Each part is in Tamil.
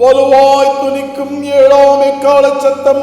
வலுவாய் துணிக்கும் ஏழாமை கால சத்தம்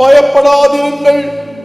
பயப்படாதிருங்கள்.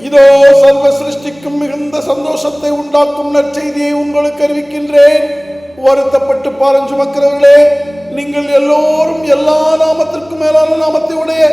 இதோ சர்வ சிருஷ்டிக்கும் மிகுந்த சந்தோஷத்தை உண்டாக்கும் நற்செய்தியை உங்களுக்கு அறிவிக்கின்றேன். வருத்தப்பட்டு பாரஞ்சுமக்கிறவர்களே நீங்கள் எல்லோரும் எல்லா நாமத்திற்கும் மேலான நாமத்தை உடைய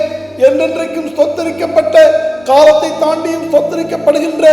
என்றென்றைக்கும் ஸ்தோத்தரிக்கப்பட்ட காலத்தை தாண்டியும் ஸ்தோத்தரிக்கப்படுகின்ற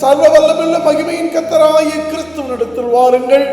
சர்வ வல்லமில்ல மகிமையின் கத்தராகிய கிறிஸ்துவனிடத்தில் வாருங்கள்.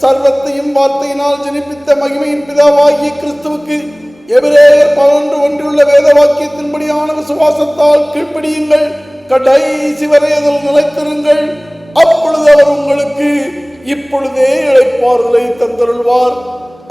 சர்வத்தையும் வார்த்தையினால் ஜனிப்பித்த மகிமையின் பிதாவாகிய கிறிஸ்துவுக்கு எபிரேயர் பன்னெண்டு ஒன்றுள்ள வேத வாக்கியத்தின்படியான விசுவாசத்தால் கீழ்ப்படியுங்கள். கடைசி வரை அதில் நிலைத்திருங்கள். அப்பொழுது அவர் உங்களுக்கு இப்பொழுதே இழைப்பார்களை தந்தருள்வார்.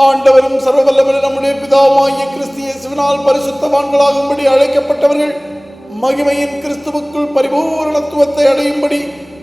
ஆண்டவரும் சர்வவல்லவரும் நம்முடைய பிதாவாகிய கிறிஸ்து சிவனால் பரிசுத்தவான்களாகும்படி அழைக்கப்பட்டவர்கள் மகிமையின் கிறிஸ்துவுக்குள் பரிபூரணத்துவத்தை அடையும்படி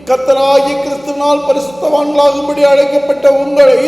கத்தராகிய கிறிஸ்துவினால் பரிசுத்தவான்களாகும்படி அழைக்கப்பட்ட உங்களை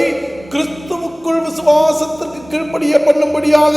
கிறிஸ்துவுக்குள் விசுவாசத்திற்கு கீழ்ப்படிய பண்ணும்படியாக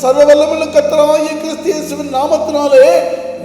சர்வவல்லமுள்ள கத்தராகிய கிறிஸ்தியேசுவின் நாமத்தினாலே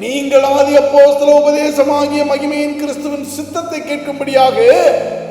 நீங்கள் ஆதி அப்போஸ்தல உபதேசமாகிய மகிமையின் கிறிஸ்துவின் சித்தத்தை கேட்கும்படியாக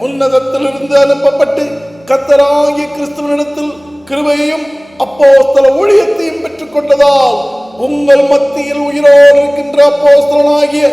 உன்னதத்திலிருந்து அனுப்பப்பட்டு கத்தராகிய கிறிஸ்துவனிடத்தில் கிருபையையும் அப்போஸ்தல ஊழியத்தையும் பெற்றுக் கொண்டதால் உங்கள் மத்தியில் உயிரோடு இருக்கின்ற அப்போஸ்தலனாகிய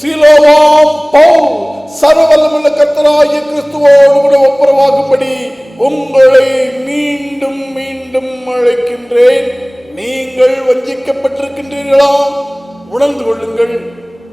சிலோவாம் பவுல் சர்வவல்லமுள்ள கத்தராகிய கிறிஸ்துவோடு கூட ஒப்புரவாகும்படி உங்களை மீண்டும் மீண்டும் அழைக்கின்றேன். நீங்கள் வஞ்சிக்கப்பட்டிருக்கின்றீர்களா? உணர்ந்து கொள்ளுங்கள்.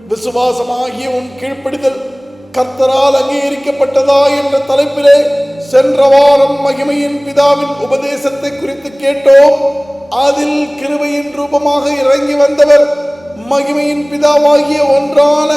விசுவாசமாகிய உன் கீழ்ப்படிதல் கர்த்தரால் அங்கீகரிக்கப்பட்டதா என்ற தலைப்பிலே சென்ற வாரம் மகிமையின் பிதாவின் உபதேசத்தை குறித்து கேட்டோம். அதில் கிருபையின் ரூபமாக இறங்கி வந்தவர் மகிமையின் பிதாவாகிய ஒன்றான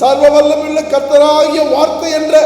சர்வ வல்லமுள்ள கர்த்தராகிய வார்த்தை என்ற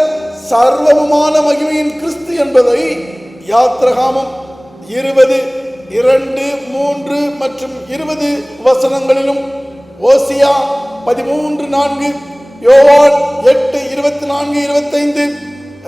சர்வமுமான மகிமையின் கிறிஸ்து என்பதை யாத்ரகாமம் இருபது இரண்டு மூன்று மற்றும் இருபது வசனங்களிலும் ஓசியா பதிமூன்று நான்கு யோவான் எட்டு இருபத்தி நான்கு இருபத்தைந்து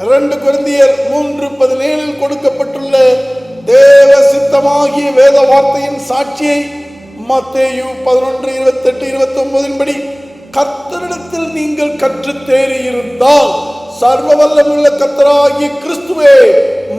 இரண்டு குருந்தியர் மூன்று பதினேழில் கொடுக்கப்பட்டுள்ள தேவ சித்தமாகிய வேத வார்த்தையின் சாட்சியை மத்தேயு பதினொன்று இருபத்தெட்டு இருபத்தி ஒன்பதின்படி கர்த்தரிடத்தில் நீங்கள் கற்று இருந்தால் சர்வ வல்லமுள்ள கத்தராகி கிறிஸ்துவே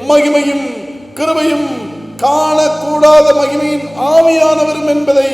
மகிமையும் கிருபையும் காணக்கூடாத மகிமையின் ஆவியானவரும் என்பதை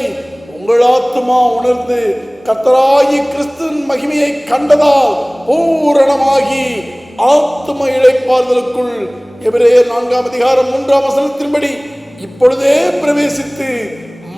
உங்கள் ஆத்துமா உணர்ந்து கத்தராகி கிறிஸ்துவின் மகிமையை கண்டதால் பூரணமாகி ஆத்தும இழைப்பார்களுக்குள் எவரே நான்காம் அதிகாரம் மூன்றாம் வசனத்தின்படி இப்பொழுதே பிரவேசித்து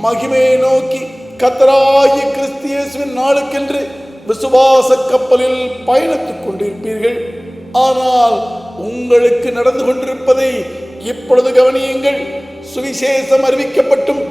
மகிமையை நோக்கி கத்தராகி கிறிஸ்து இயேசுவின் நாளுக்கென்று விசுவாச கப்பலில் பயணித்துக் கொண்டிருப்பீர்கள். ஆனால் உங்களுக்கு நடந்து கொண்டிருப்பதை இப்பொழுது கவனியுங்கள். சுவிசேஷம் அறிவிக்கப்பட்டும்.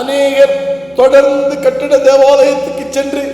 அநேகர் தொடர்ந்து கட்டிட தேவாலயத்துக்கு சென்று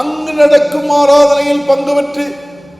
அங்கு நடக்கும் ஆராதனையில் பங்கு பெற்று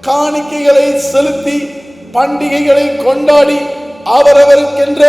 காணிக்கைகளை செலுத்தி பண்டிகைகளை கொண்டாடி அவரவருக்கென்ற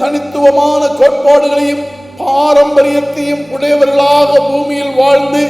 தனித்துவமான கோட்பாடுகளையும் பாரம்பரியத்தையும் உடையவர்களாக பூமியில் வாழ்ந்து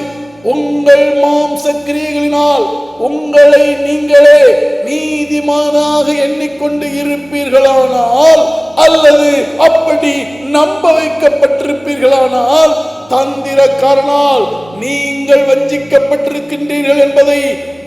உங்கள் மாம்ச கிரியைகளினால் உங்களை நீங்களே நீதிமானாக எண்ணிக்கொண்டு இருப்பீர்களானால் அல்லது அப்படி நம்ப வைக்கப்பட்டிருப்பீர்களானால் தந்திரக்காரனால் நீங்கள் வஞ்சிக்கப்பட்டிருக்கின்றீர்கள் என்பதை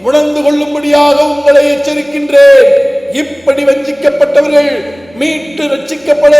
உணர்ந்து கொள்ளும்படியாக உங்களை எச்சரிக்கின்றேன். இப்படி வஞ்சிக்கப்பட்டவர்கள் மீட்டு ரட்சிக்கப்பட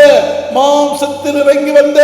மாம்சத்தில் இறங்கி வந்த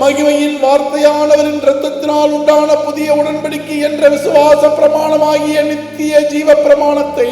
மகிமையின் வார்த்தையானவரின் ரத்தத்தினால் உண்டான புதிய உடன்படிக்கை என்ற விசுவாச பிரமாணமாகிய நித்திய ஜீவ பிரமாணத்தை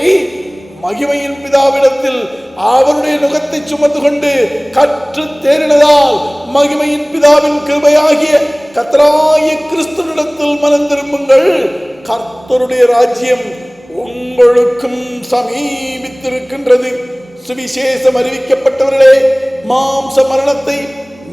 மகிமையின் பிதாவிடத்தில் அவருடைய நுகத்தை சுமந்து கொண்டு கற்று தேறினதால் மகிமையின் பிதாவின் கிருபையாகிய கத்தராய கிறிஸ்துவனிடத்தில் மனம் திரும்புங்கள். கர்த்தருடைய ராஜ்யம் உங்களுக்கும் சமீபித்திருக்கின்றது. சுவிசேஷம் அறிவிக்கப்பட்டவர்களே மாம்ச மரணத்தை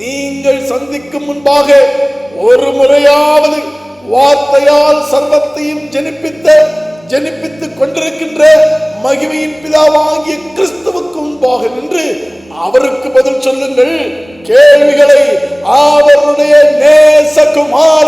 நீங்கள் சந்திக்கும் முன்பாக ஒரு முறையாவது வார்த்தையால் சர்வத்தையும் ஜனிப்பித்த ஜனிப்பித்துக் கொண்டிருக்கின்ற மகிமையின் பிதாவாகிய கிறிஸ்துவுக்கு முன்பாக அவருக்கு பதில் சொல்லுங்கள். கேள்விகளை அவருடைய நேசகுமார்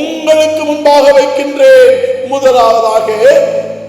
உங்களுக்கு முன்பாக வைக்கின்றேன். முதலாவதாக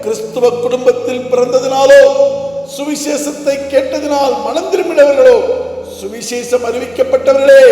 கிறிஸ்துவ குடும்பத்தில் பிறந்ததினாலோ சுவிசேஷத்தை கேட்டதினால் மனம் திரும்பினவர்களோ சுவிசேஷம் அறிவிக்கப்பட்டவர்களே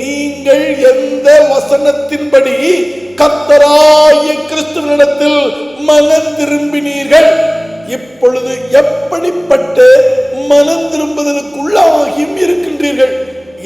நீங்கள் எந்த வசனத்தின்படி கத்தராய கிறிஸ்துவனிடத்தில் மனம் திரும்பினீர்கள்? இப்பொழுது எப்படிப்பட்ட மனம் திரும்புதலுக்குள்ளாகியும் இருக்கின்றீர்கள்?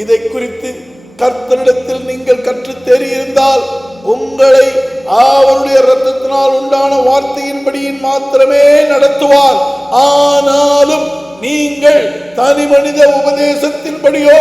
இதை குறித்து கர்த்தனிடத்தில் நீங்கள் கற்று தெரியிருந்தால் உங்களை அவருடைய ரத்தத்தினால் உண்டான வார்த்தையின்படியின் மாத்திரமே நடத்துவார். ஆனாலும் நீங்கள் தனி மனித உபதேசத்தின்படியோ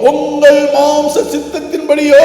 உங்கள் மாம்ச சித்தத்தின்படியோ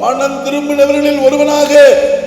மனம் திரும்பினவர்களில் ஒருவனாக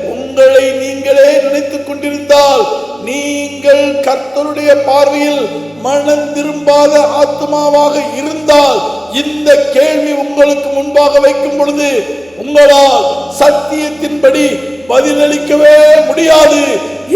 உங்களை நீங்களே நினைத்துக் கொண்டிருந்தால் நீங்கள் கர்த்தருடைய பார்வையில் மனம் திரும்பாத ஆத்மாவாக இருந்தால் இந்த கேள்வி உங்களுக்கு முன்பாக வைக்கும் பொழுது உங்களால் சத்தியத்தின்படி பதிலளிக்கவே முடியாது.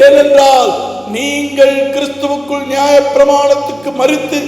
ஏனென்றால் நீங்கள் கிறிஸ்துவுக்குள் நியாய பிரமாணத்துக்கு மறித்து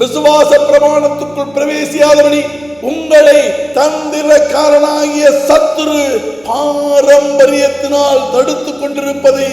விசுவாச பிரமாணத்துக்குள் பிரவேசியாதபடி உங்களை தந்திரக்காரனாகிய சத்துரு பாரம்பரியத்தினால் தடுத்துக் கொண்டிருப்பதை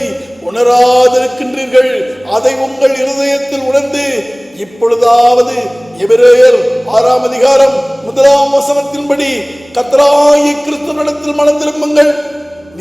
உணராதிருக்கின்றீர்கள். அதை உங்கள் இருதயத்தில் உணர்ந்து இப்பொழுதாவது எபிரேயர் ஆறாம் அதிகாரம் முதலாம் வசனத்தின்படி கத்தராகிய கிறிஸ்துவனிடத்தில் மனம் திரும்புங்கள்.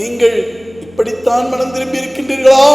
நீங்கள் இப்படித்தான் மனம் திரும்பி இருக்கின்றீர்களா?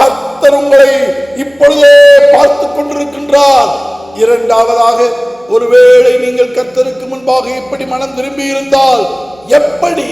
கத்தர் உங்களை இப்பொழுதே பார்த்து கொண்டிருக்கின்றார். இரண்டாவதாக ஒருவேளை நீங்கள் கத்தருக்கு முன்பாக இப்படி மனம் திரும்பி இருந்தால் எப்படி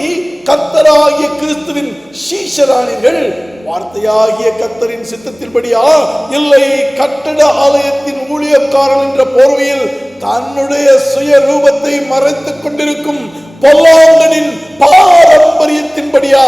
கத்தராகிய கிறிஸ்துவின் சீஷரானீர்கள் வார்த்தையாகிய கத்தரின் சித்தத்தின்படியா இல்லை கட்டட ஆலயத்தின் ஊழியக்காரன் என்ற போர்வையில் தன்னுடைய சுய ரூபத்தை மறைத்துக் கொண்டிருக்கும் பொல்லாண்டனின் பாரம்பரியத்தின்படியா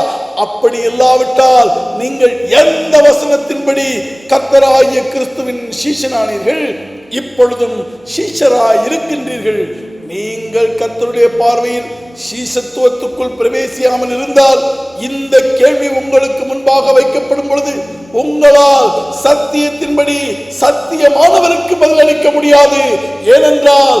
அப்படி இல்லாவிட்டால் நீங்கள் எந்த வசனத்தின்படி கத்தராகிய கிறிஸ்துவின் சீசனானீர்கள் இப்பொழுதும் சீஷராய் இருக்கின்றீர்கள் நீங்கள் கத்தருடைய பார்வையில் சீசத்துவத்துக்குள் பிரவேசியாமல் இருந்தால் இந்த கேள்வி உங்களுக்கு முன்பாக வைக்கப்படும் பொழுது உங்களால் சத்தியத்தின்படி சத்தியமானவருக்கு பதிலளிக்க முடியாது. ஏனென்றால்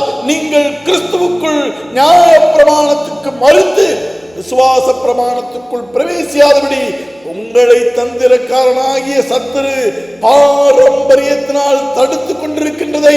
நீங்கள் கிறிஸ்துவுக்குள் நியாய பிரமாணத்துக்கு மறுத்து விசுவாச பிரமாணத்துக்குள் பிரவேசியாதபடி உங்களை தந்திரக்காரனாகிய சத்துரு பாரம்பரியத்தினால் தடுத்துக் கொண்டிருக்கின்றதை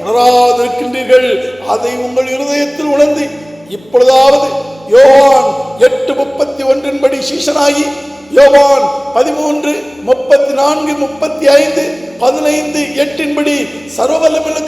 உணராதிருக்கின்றீர்கள். அதை உங்கள் இருதயத்தில் உணர்ந்து இப்பொழுதாவது யோவான் எட்டு முப்பத்தி ஒன்றின்படி சீஷனாகி யோவான் பதிமூன்று முப்பத்தி நான்கு முப்பத்தி ஐந்து பதினைந்து எட்டின்படி சர்வவல்லமில்ல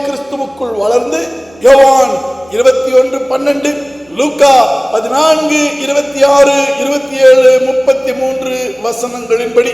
கிறிஸ்துவுக்குள் வளர்ந்து யோவான் இருபத்தி ஒன்று பன்னெண்டு லூக்கா பதினான்கு இருபத்தி ஆறு இருபத்தி ஏழு முப்பத்தி மூன்று வசனங்களின்படி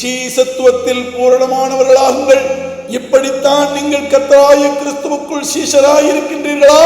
சீசத்துவத்தில் பூரணமானவர்களாகுங்கள். இப்படித்தான் நீங்கள் கத்தராய கிறிஸ்துவுக்குள் சீஷராய் இருக்கின்றீர்களா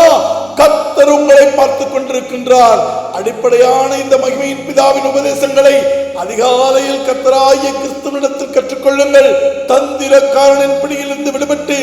கத்தர் உங்களை பார்த்துக் கொண்டிருக்கின்றார். அடிப்படையான இந்த மகிமையின் பிதாவின் உபதேசங்களை அதிகாலையில் கத்தராய கிறிஸ்துவனிடத்தில் கற்றுக்கொள்ளுங்கள். தந்திரக்காரனின் பிடியிலிருந்து விடுபட்டு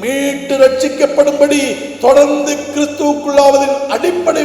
மீட்டு ரட்சிக்கப்படும்படி தொடர்ந்து கிறிஸ்துவுக்குள்ளாவதின் அடிப்படை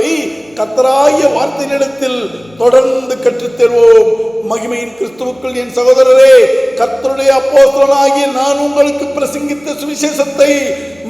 வழிநடத்துதலை கத்தராய வார்த்தையினிடத்தில் தொடர்ந்து கற்றுத்தருவோம். மகிமையின் கிறிஸ்துவுக்குள் என் சகோதரரே கத்தருடைய அப்போஸ்தலனாகிய நான் உங்களுக்கு பிரசங்கித்த சுவிசேஷத்தை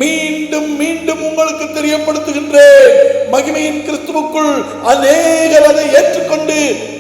மீண்டும் மீண்டும் உங்களுக்கு தெரியப்படுத்துகின்றேன். மகிமையின் கிறிஸ்துவுக்குள் அநேகர் அதை ஏற்றுக்கொண்டு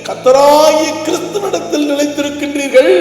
கத்தராய கிறிஸ்துவிடத்தில் நிலைத்திருக்கின்றீர்கள்.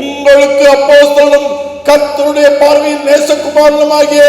உங்களுக்கு அப்போஸ்தலனும் கர்த்தருடைய பார்வையில் நேசகுமாரனுமாகிய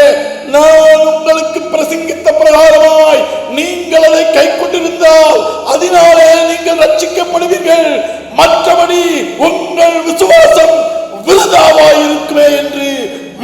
நான் உங்களுக்கு பிரசங்கி பிரகாரமாய் நீங்கள் அதை கை கொண்டிருந்தால் அதனாலே நீங்கள் ரட்சிக்கப்படுவீர்கள். மற்றபடி உங்கள் விசுவாசம் விருதாவாய் இருக்குமே என்று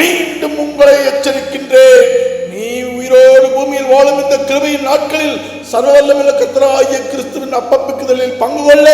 மீண்டும் உங்களை எச்சரிக்கின்றேன். நீ உயிரோடு பூமியில் வாழும் இந்த கிருபையின் நாட்களில் சர்வவல்லமில்ல கத்தராகிய கிறிஸ்துவின் அப்பப்பிக்குதலில் பங்கு கொள்ள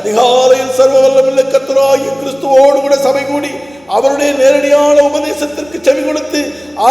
அதிகாலையில் சர்வவல்லமில்ல கத்தராகிய கிறிஸ்துவோடு கூட சபை கூடி அவருடைய நேரடியான உபதேசத்திற்கு செவி கொடுத்து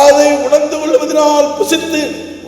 அதை உணர்ந்து கொள்வதனால் புசித்து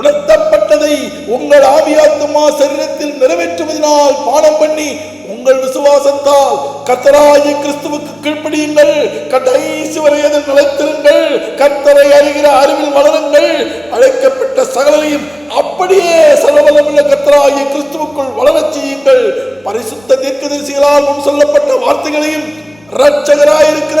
உணர்த்தப்பட்டதை உங்கள் ஆவியாத்துமா சரீரத்தில் நிறைவேற்றுவதனால் பானம் பண்ணி உங்கள் விசுவாசத்தால் கத்தராய கிறிஸ்துவுக்கு கீழ்ப்படியுங்கள். கடைசி வரை அதில் நிலைத்திருங்கள். கத்தரை அறிகிற அறிவில் வளருங்கள். அழைக்கப்பட்ட சகலையும் அப்படியே சர்வபலமுள்ள கர்த்தராகிய கிறிஸ்துவுக்குள் வளரச் செய்யுங்கள். பரிசுத்த தீர்க்கதரிசிகளால் முன் சொல்லப்பட்ட வார்த்தைகளையும் இரட்சகராயிருக்கிற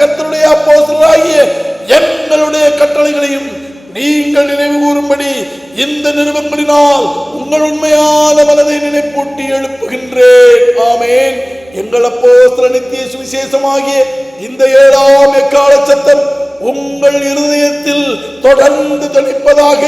கத்தருடைய அப்போசராகிய எங்களுடைய கட்டளைகளையும் நீங்கள் நினைவு கூறும்படி இந்த நிறுவனங்களினால் உங்கள் உண்மையான மனதை நினைப்பூட்டி எழுப்புகின்றேன். ஆமேன். எங்கள் அப்போ நித்திய சுவிசேஷமாகிய இந்த ஏழாம் எக்கால சத்தம் உங்கள் இருதயத்தில் தொடர்ந்து தொனிப்பதாக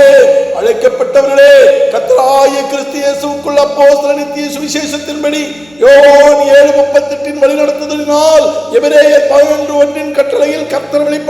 அழைக்கப்பட்டவர்களே கத்தராய கிறிஸ்தியேசுக்குள் அப்போ நித்திய சுவிசேஷத்தின்படி யோன் ஏழு முப்பத்தெட்டின் வழி நடத்துதலினால் எபிரேயர் பதினொன்று ஒன்றின் கட்டளையில் கர்த்தர் வெளிப்படுத்தினபடி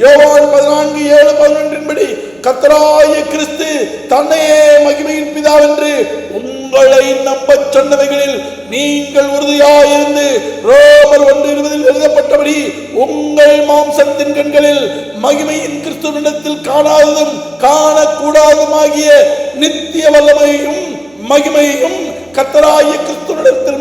யோவான் பதினான்கு ஏழு பதினொன்றின்படி கத்தராய கிறிஸ்து தன்னையே மகிமையின் பிதாவென்று உங்களை நம்பச் சொன்னவைகளில் நீங்கள் உறுதியாயிருந்து ரோமர் ஒன்று இருபதில் எழுதப்பட்டபடி உங்கள் மாம்சத்தின் கண்களில் மகிமையின் கிறிஸ்துவனிடத்தில் காணாததும் காணக்கூடாததுமாகிய நித்திய வல்லமையும் மகிமையும் கத்தராய கிறிஸ்துவனிடத்தில்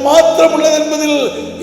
மாத்திரம் உள்ளது என்பதில்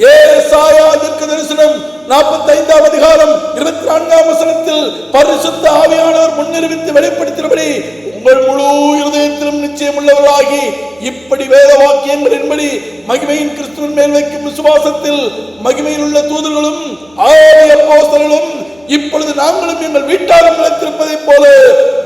ஏசாயா தரிசனம் நாற்பத்தி ஐந்தாம் அதிகாரம் இருபத்தி நான்காம் வசனத்தில் பரிசுத்த ஆவியானவர் முன்னிறுவித்து வெளிப்படுத்தினபடி உங்கள் முழு இருதயத்திலும் நிச்சயம் உள்ளவர்களாகி இப்படி வேத வாக்கியங்களின்படி மகிமையின் கிறிஸ்துவின் மேல் வைக்கும் விசுவாசத்தில் மகிமையில் உள்ள தூதர்களும் ஆவிய அப்போஸ்தலர்களும் இப்பொழுது நாங்களும் எங்கள் வீட்டாரும் நிலைத்திருப்பதைப் போல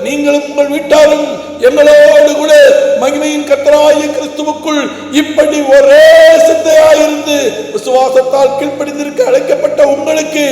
நீங்களும் உங்கள் வீட்டாரும் எங்களோடு மகிமையின் கத்தராய கிறிஸ்துவுக்குள் இப்படி ஒரே சிந்தையாயிருந்து விசுவாசத்தால் கீழ்ப்படிந்திருக்க அழைக்கப்பட்ட உங்களுக்கு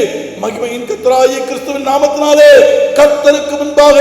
மகிமையின் கத்தராய கிறிஸ்துவின் நாமத்தினாலே கத்தருக்கு முன்பாக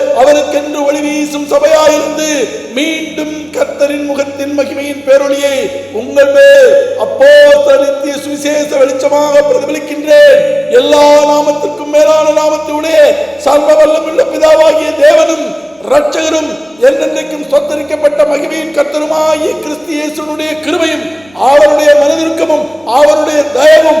அவருக்கென்று ஒளி வீசும் சபையாயிருந்து மீண்டும் கத்தரின் முகத்தின் மகிமையின் பேரொழியை உங்கள் மேல் அப்போ தனித்திய சுவிசேஷ வெளிச்சமாக பிரதிபலிக்கின்றேன். எல்லா நாமத்திற்கும் மேலான நாமத்தினுடைய சர்வ வல்லமுள்ள பிதாவாகிய தேவனும் ரட்சகரும் என்னென்றைக்கும் சொத்தரிக்கப்பட்ட மகிமையின் கர்த்தருமாகிய கிறிஸ்து இயேசுனுடைய கிருபையும் அவருடைய மனதிற்கமும் அவருடைய தயவும்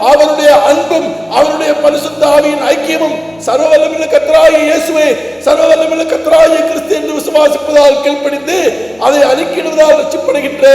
அவருடைய அன்பும் அவருடைய பரிசுத்த ஆவியின் ஐக்கியமும் சர்வவல்லமுள்ள கத்தராய இயேசுவே சர்வவல்லமுள்ள கத்தராய கிறிஸ்து என்று விசுவாசிப்பதால் கீழ்ப்படிந்து அதை அறிக்கிடுவதால் ரசிப்படுகின்ற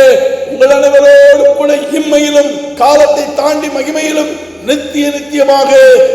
உங்கள் அனைவரோடு கூட இம்மையிலும் காலத்தை தாண்டி மகிமையிலும் நித்திய நித்தியமாக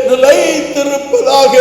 நிலைத்திருப்பதாக.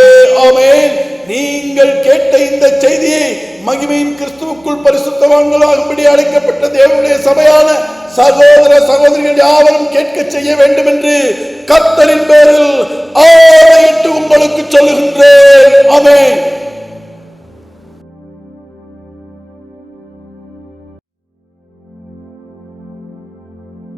ஆமேன். நீங்கள் கேட்ட இந்த செய்தியை மகிமையின் கிறிஸ்துவுக்குள் பரிசுத்தவான்களாகும்படி அழைக்கப்பட்ட தேவனுடைய சபையான சகோதர சகோதரிகள் யாவரும் கேட்க செய்ய வேண்டும் என்று கர்த்தரின் பேரில் ஆணையிட்டு உங்களுக்கு சொல்லுகின்றேன். ஆமென்.